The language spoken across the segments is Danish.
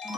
Den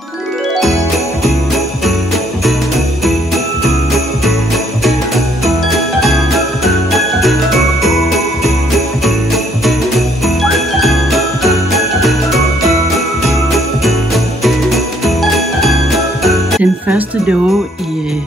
første låge i øh,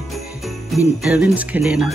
min adventskalender,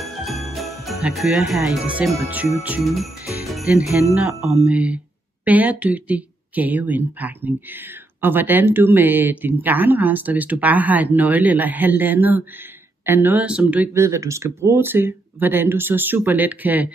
der kører her i december 2020, den handler om øh, bæredygtig gaveindpakning. Og hvordan du med din garnrester, hvis du bare har et nøgle eller halvandet, er noget, som du ikke ved, hvad du skal bruge til, hvordan du så super let kan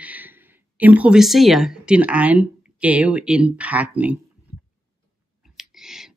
improvisere din egen gaveindpakning.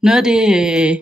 Noget af det, øh,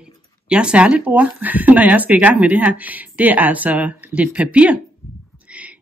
jeg særligt bruger, når jeg skal i gang med det her, det er altså lidt papir,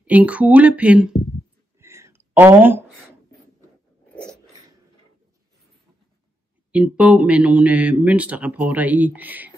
en kuglepind og en bog med nogle øh, mønsterrapporter i.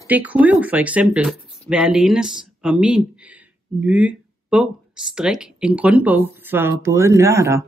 Det kunne jo for eksempel være Lenes og min nye bog, Strik, en grundbog for både nørder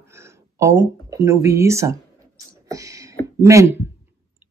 og noviser. Men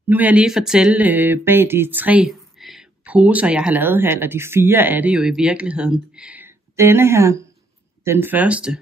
nu vil jeg lige fortælle øh, bag de tre poser, jeg har lavet her, eller de fire er det jo i virkeligheden. Denne her, den første,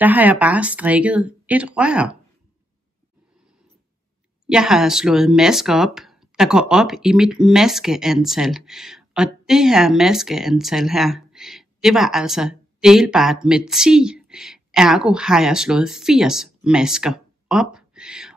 der har jeg bare strikket et rør. Jeg har slået masker op, der går op i mit maskeantal. Og det her maskeantal her, det var altså delbart med 10. Ergo har jeg slået 80 masker op.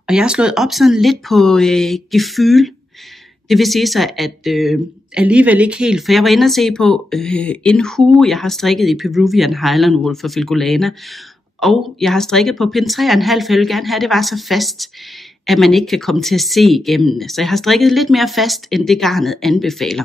Og jeg har slået op sådan lidt på øh, gefyl. Det vil sige så, at øh, alligevel ikke helt, for jeg var inde og se på øh, en hue, jeg har strikket i Peruvian Highland Wool for Filgolana, og jeg har strikket på pind 3,5, for jeg ville gerne have, at det var så fast, at man ikke kan komme til at se igennem det. Så jeg har strikket lidt mere fast, end det garnet anbefaler.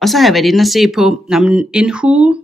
Og så har jeg været inde og se på når en hue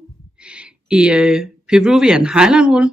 i øh, Peruvian Highland Wool,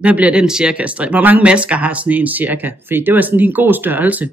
hvad bliver den cirka? Hvor mange masker har sådan en cirka? Fordi det var sådan en god størrelse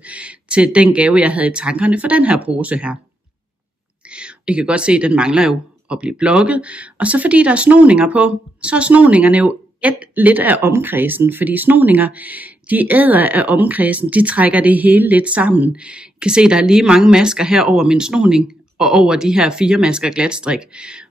til den gave, jeg havde i tankerne for den her pose her. I kan godt se, at den mangler jo at blive blokket. Og så fordi der er snoninger på, så er snoningerne jo et lidt af omkredsen, fordi snoninger, de æder af omkredsen, de trækker det hele lidt sammen. I kan se, der er lige mange masker her over min snoning, og over de her fire masker glatstrik.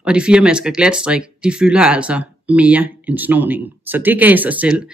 Og de fire masker glatstrik, de fylder altså mere end snoningen. Så det gav sig selv.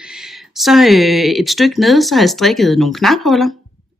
Så øh, et stykke ned, så har jeg strikket nogle knaphuller,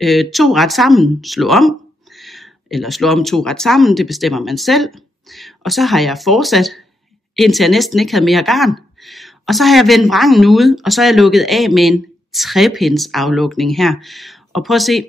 øh, to ret sammen, slå om, eller slå om to ret sammen, det bestemmer man selv. Og så har jeg fortsat, indtil jeg næsten ikke havde mere garn. Og så har jeg vendt vrangen ud, og så har jeg lukket af med en trepins aflukning her. Og prøv at se,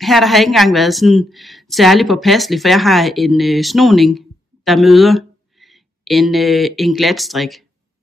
her der har jeg ikke engang været sådan særlig påpasselig, for jeg har en øh, snoning, der møder en, øh, en glat strik.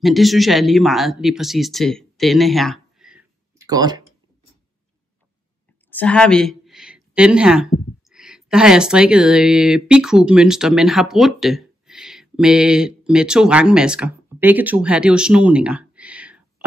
Men det synes jeg er lige meget, lige præcis til denne her. Godt. Så har vi den her. Der har jeg strikket øh, bikubmønster, men har brudt det med, med to rangmasker. Og begge to her, det er jo snoninger.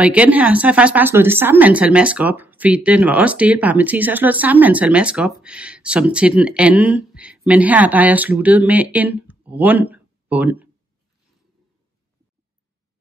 Og igen her, så har jeg faktisk bare slået det samme antal masker op, fordi den var også delbar med 10, så jeg har slået det samme antal masker op, som til den anden. Men her, der er jeg sluttet med en rund bund.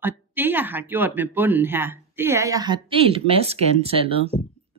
Og det, jeg har gjort med bunden her, det er, at jeg har delt maskeantallet.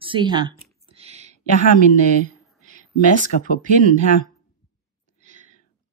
Se her. Jeg har mine øh, masker på pinden her.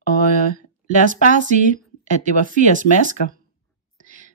Og øh, lad os bare sige, at det var 80 masker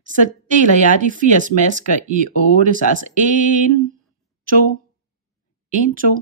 så deler jeg de 80 masker i 8, så altså 1, 2, 1, 2,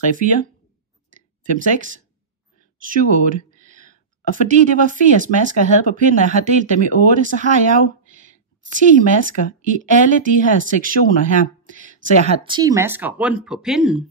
3, 4, 5, 6, 7, 8. Og fordi det var 80 masker, jeg havde på pinden, og jeg har delt dem i 8, så har jeg jo 10 masker i alle de her sektioner her. Så jeg har 10 masker rundt på pinden.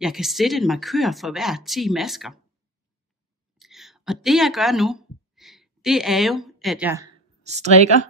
Jeg kan sætte en markør for hver 10 masker. Og det jeg gør nu, det er jo, at jeg strikker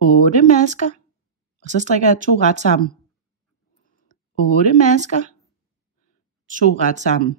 8 masker, og så strikker jeg to ret sammen. 8 masker, to ret sammen.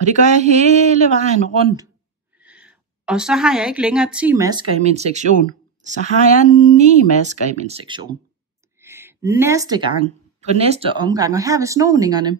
Og det gør jeg hele vejen rundt. Og så har jeg ikke længere 10 masker i min sektion. Så har jeg 9 masker i min sektion. Næste gang, på næste omgang, og her ved snogningerne,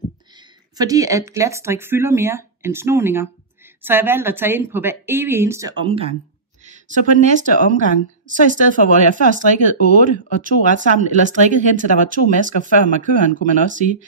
fordi at glatstrik fylder mere end snoninger, så jeg valgt at tage ind på hver evig eneste omgang. Så på næste omgang, så i stedet for, hvor jeg før strikkede 8 og to ret sammen, eller strikkede hen til der var to masker før markøren, kunne man også sige,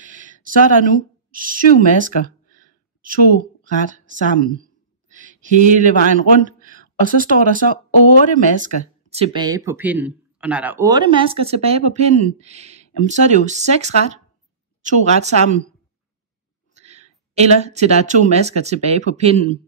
så er der nu syv masker to ret sammen. Hele vejen rundt. Og så står der så otte masker tilbage på pinden. Og når der er otte masker tilbage på pinden, jamen så er det jo seks ret, to ret sammen. Eller til der er to masker tilbage på pinden,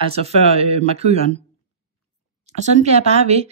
altså før øh, markøren. Og sådan bliver jeg bare ved.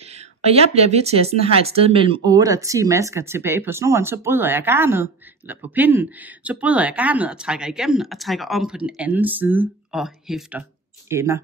Og jeg bliver ved til, at jeg sådan har et sted mellem 8 og 10 masker tilbage på snoren, så bryder jeg garnet, eller på pinden, så bryder jeg garnet og trækker igennem, og trækker om på den anden side og hæfter ender.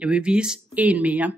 Jeg vil vise en mere.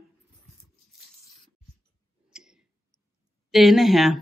Denne her,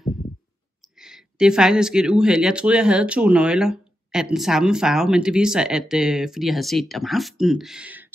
det er faktisk et uheld. Jeg troede, jeg havde to nøgler af den samme farve, men det viser, at øh, fordi jeg havde set om aftenen,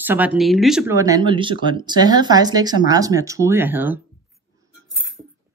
så var den ene lyseblå, og den anden var lysegrøn. Så jeg havde faktisk ikke så meget, som jeg troede, jeg havde.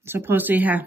Så prøv at se her.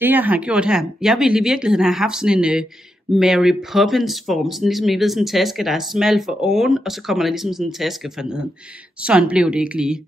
Det jeg har gjort her, jeg ville i virkeligheden have haft sådan en øh, Mary Poppins form, sådan ligesom I ved, sådan en taske, der er smal for oven, og så kommer der ligesom sådan en taske for neden. Sådan blev det ikke lige.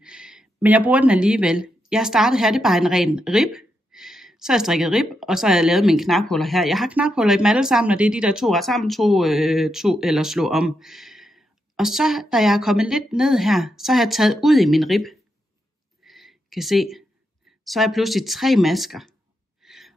Men jeg bruger den alligevel. Jeg startede her, det er bare en ren rib. Så har jeg strikket rib, og så har jeg lavet mine knaphuller her. Jeg har knaphuller i dem alle sammen, og det er de der to er sammen, to, øh, to eller slå om. Og så, da jeg er kommet lidt ned her, så har jeg taget ud i min rib. Kan se, så er jeg pludselig tre masker.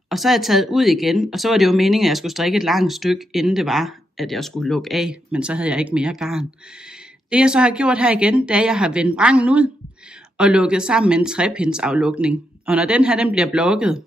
Og så har jeg taget ud igen, og så var det jo meningen, at jeg skulle strikke et langt stykke, inden det var, at jeg skulle lukke af, men så havde jeg ikke mere garn. Det jeg så har gjort her igen, det er, at jeg har vendt vrangen ud, og lukket sammen med en trepindsaflukning. Og når den her den bliver blokket,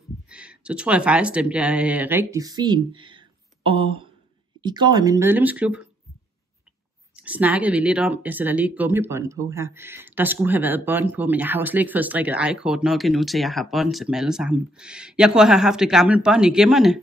så tror jeg faktisk, den bliver øh, rigtig fin. Og i går i min medlemsklub, snakkede vi lidt om, jeg sætter lige gummibånd på her, der skulle have været bånd på, men jeg har jo slet ikke fået strikket ejkort nok endnu, til jeg har bånd til dem alle sammen. Jeg kunne have haft et gammelt bånd i gemmerne,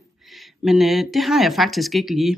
men øh, det har jeg faktisk ikke lige.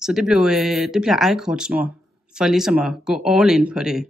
Så det, blev, øh, det bliver ejkortsnor, for ligesom at gå all in på det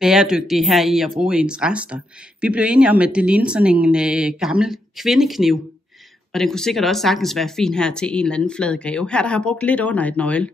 bæredygtige her i at bruge ens rester. Vi blev enige om, at det lignede sådan en øh, gammel kvindekniv, og den kunne sikkert også sagtens være fin her til en eller anden flad gave. Her der har jeg brugt lidt under et nøgle.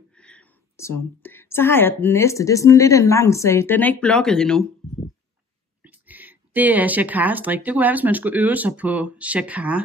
Så, så har jeg den næste. Det er sådan lidt en lang sag. Den er ikke blokket endnu. Det er jacquard-strik. Det kunne være, hvis man skulle øve sig på jacquard.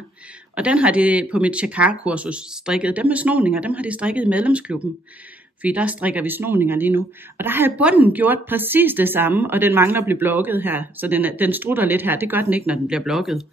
Og den har de på mit jacquard-kursus strikket. Dem med snoninger, dem har de strikket i medlemsklubben. Fordi der strikker vi snoninger lige nu. Og der har bunden gjort præcis det samme, og den mangler at blive blokket her. Så den, den strutter lidt her. Det gør den ikke, når den bliver blokket.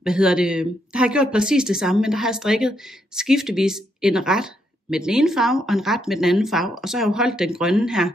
Hvad hedder det? Der har jeg gjort præcis det samme, men der har jeg strikket skiftevis en ret med den ene farve, og en ret med den anden farve. Og så har jeg jo holdt den grønne her.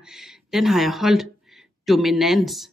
Den har jeg holdt dominans.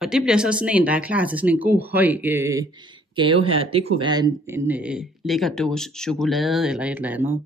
Og det bliver så sådan en, der er klar til sådan en god høj øh, gave her. Det kunne være en, en øh, lækker dåse chokolade eller et eller andet.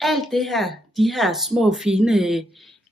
Alt det her, de her små fine øh,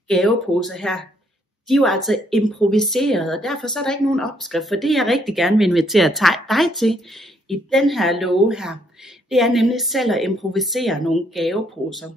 gaveposer her, de er jo altså improviseret, og derfor så er der ikke nogen opskrift, for det jeg rigtig gerne vil invitere dig til i den her love her, det er nemlig selv at improvisere nogle gaveposer.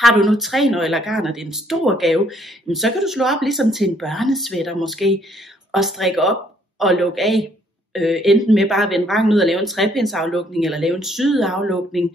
Har du nu tre nøgler garn, og det er en stor gave, så kan du slå op ligesom til en børnesvætter måske, og strikke op og lukke af. Øh, enten med bare at vende rangen ud og lave en trepindsaflukning, eller lave en sydaflukning.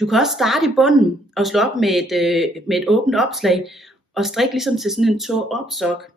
Du kan også starte i bunden og slå op med et, øh, med et åbent opslag, og strikke ligesom til sådan en tå opsok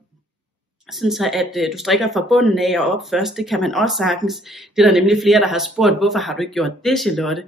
sådan så at øh, du strikker fra bunden af og op først, det kan man også sagtens. Det er der nemlig flere, der har spurgt, hvorfor har du ikke gjort det, Charlotte?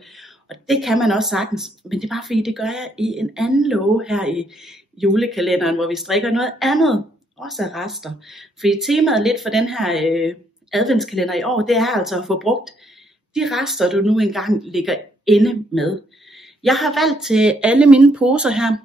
Og det kan man også sagtens, men det er bare fordi, det gør jeg i en anden låge her i julekalenderen, hvor vi strikker noget andet, også af rester. Fordi temaet lidt for den her øh, adventskalender i år, det er altså at få brugt de rester, du nu engang ligger inde med. Jeg har valgt til alle mine poser her,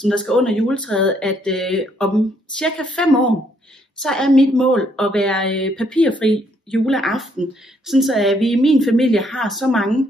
som der skal under juletræet, at øh, om cirka 5 år, så er mit mål at være øh, papirfri juleaften, sådan så at vi i min familie har så mange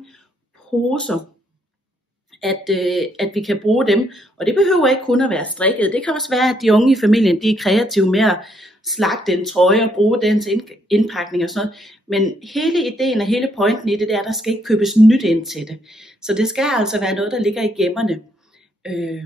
poser, at, øh, at vi kan bruge dem. Og det behøver ikke kun at være strikket. Det kan også være, at de unge i familien de er kreative med at slagte en trøje og bruge den til indpakning og sådan noget. Men hele ideen og hele pointen i det der, der skal ikke købes nyt ind til det. Så det skal altså være noget, der ligger i gemmerne. Øh,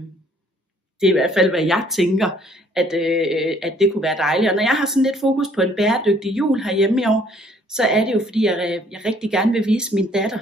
det er i hvert fald, hvad jeg tænker, at, øh, at det kunne være dejligt. Og når jeg har sådan lidt fokus på en bæredygtig jul herhjemme i år, så er det jo fordi, jeg, øh, jeg rigtig gerne vil vise min datter,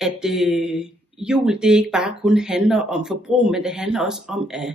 at øh, jul det ikke bare kun handler om forbrug, men det handler også om, at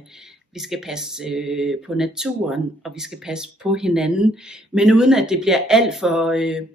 vi skal passe øh, på naturen, og vi skal passe på hinanden, men uden at det bliver alt for øh,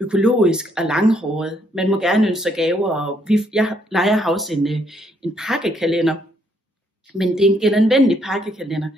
økologisk og langhåret. Man må gerne ønske sig gaver, og vi, jeg leger også en, øh, en pakkekalender, men det er en genanvendelig pakkekalender,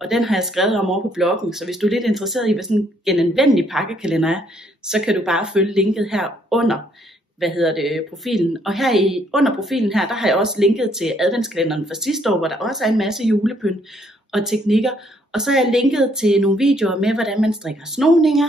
og den har jeg skrevet om over på bloggen, så hvis du er lidt interesseret i, hvad sådan en genanvendelig pakkekalender er, så kan du bare følge linket her under hvad hedder det, profilen. Og her i, under profilen her, der har jeg også linket til adventskalenderen fra sidste år, hvor der også er en masse julepynt og teknikker. Og så har jeg linket til nogle videoer med, hvordan man strikker snoninger,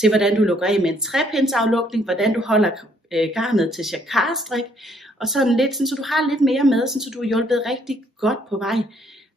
til hvordan du lukker af med en trepindsaflukning, hvordan du holder øh, garnet til jacquardstrik, og sådan lidt, sådan, så du har lidt mere med, sådan, så du er hjulpet rigtig godt på vej.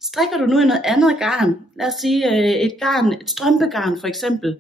Strikker du nu i noget andet garn, lad os sige øh, et garn, et strømpegarn for eksempel,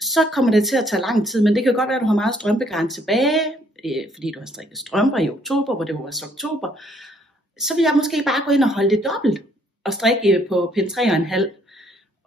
så kommer det til at tage lang tid, men det kan godt være, at du har meget strømpegarn tilbage, øh, fordi du har strikket strømper i oktober, hvor det var også oktober, så vil jeg måske bare gå ind og holde det dobbelt, og strikke øh, på pind 3,5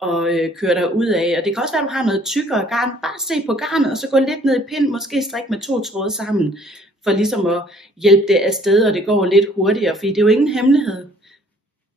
og øh, køre dig ud af. Og det kan også være, at du har noget tykkere garn. Bare se på garnet, og så gå lidt ned i pind, måske strikke med to tråde sammen, for ligesom at hjælpe det afsted, og det går lidt hurtigere, fordi det er jo ingen hemmelighed.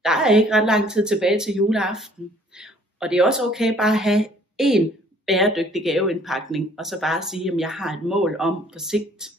Der er ikke ret lang tid tilbage til juleaften. Og det er også okay bare at have en bæredygtig gaveindpakning, og så bare sige, at jeg har et mål om på sigt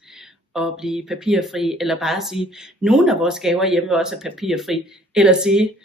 at blive papirfri, eller bare sige, at nogle af vores gaver hjemme også er papirfri, eller sige,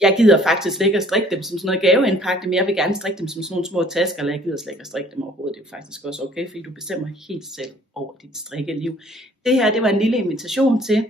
jeg gider faktisk slet ikke at strikke dem som sådan noget gaveindpakke, men jeg vil gerne strikke dem som sådan nogle små tasker, eller jeg gider slet ikke at strikke dem overhovedet. Det er jo faktisk også okay, fordi du bestemmer helt selv over dit strikkeliv. Det her, det var en lille invitation til,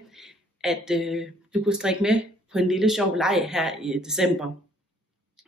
at øh, du kunne strikke med på en lille sjov leg her i december,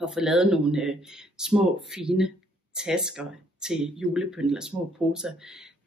og få lavet nogle øh, små, fine tasker til julepynt, eller små poser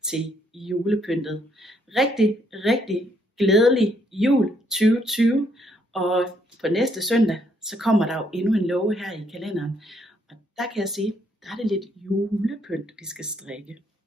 til julepyntet. Rigtig, rigtig glædelig jul 2020, og på næste søndag, så kommer der jo endnu en love her i kalenderen. Og der kan jeg sige, der er det lidt julepynt, vi skal strikke.